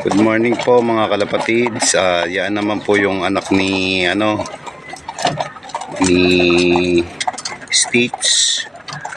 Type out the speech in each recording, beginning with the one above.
Good morning po mga kalapatids. Ah, yan naman po yung anak ni ano ni Stitch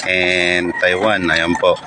and Taiwan. Ayan po.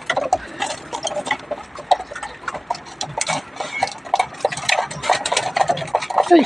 Ay.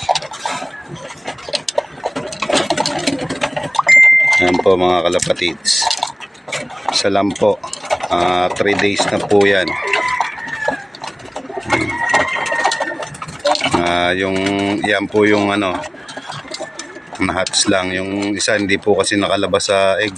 Ayan po mga kalapatids. Isa lang po. 3 days na po yan. Ah, yung yan po yung ano nahats lang. Yung isa hindi po kasi nakalabas sa egg.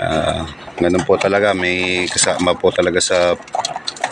Ah, ganun po talaga. May kasama po talaga sa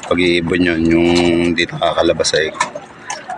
pag-iibon yun yung hindi nakakalabas sa egg.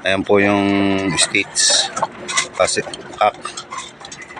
Ayan po yung states kasi kak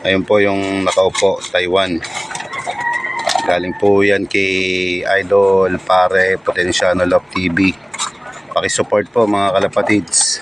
ayun po yung nakaupo Taiwan. Galing po yan kay Idol Pare Potenciano Love TV Pakisupport po mga kalapatids.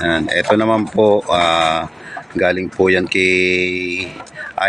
Yan. Ito naman po, ah, galing po yan kay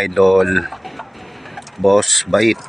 Idol Boss Bait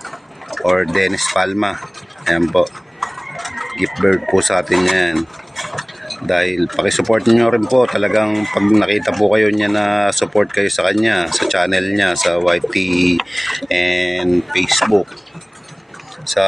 or Dennis Palma. Ayan po. Gift bird po sa atin yan. Dahil pakisupport nyo rin po talagang pag nakita po kayo niya na support kayo sa kanya sa channel niya sa YT and Facebook sa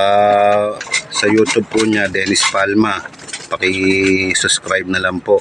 sa YouTube po niya Dennis Palma. Paki-subscribe na lang po.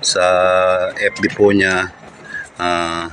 Sa FB po niya ah,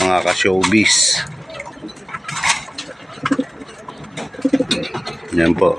mga ka-showbiz. Yan po.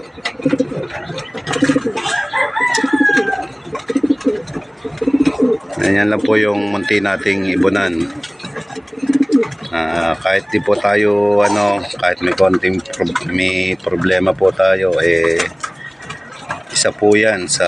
Ganyan lang po yung munti nating ibunan. Ah, kahit di po tayo ano, kahit may konting pro- may problema po tayo eh isa po 'yan sa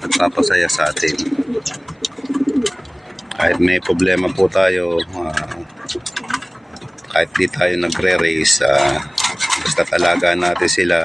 nagpapasaya sa atin. Kahit may problema po tayo, ah, kahit di tayo nagre-race, ah, basta talagaan natin sila,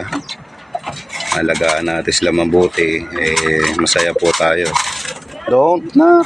alagaan natin sila mabuti, eh, masaya po tayo. Don't na.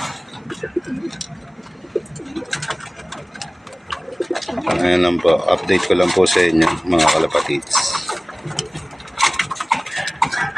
Ayan lang po, update ko lang po sa inyo mga kalapatids.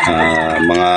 Ah, mga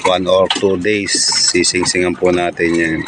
1 or 2 days, sisingsingan po natin yan.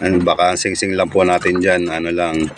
Ano, baka singsing lang po natin dyan, ano lang,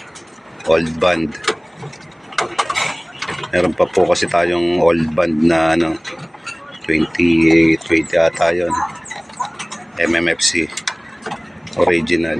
old band. Meron pa po kasi tayong old band na ano, 20, 20 ata yun. MMFC original.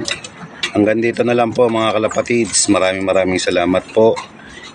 Hanggang dito na lang po mga kalapatids. Maraming maraming salamat po.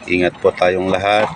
Ingat po tayong lahat.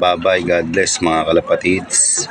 Bye bye. God bless mga kalapatids.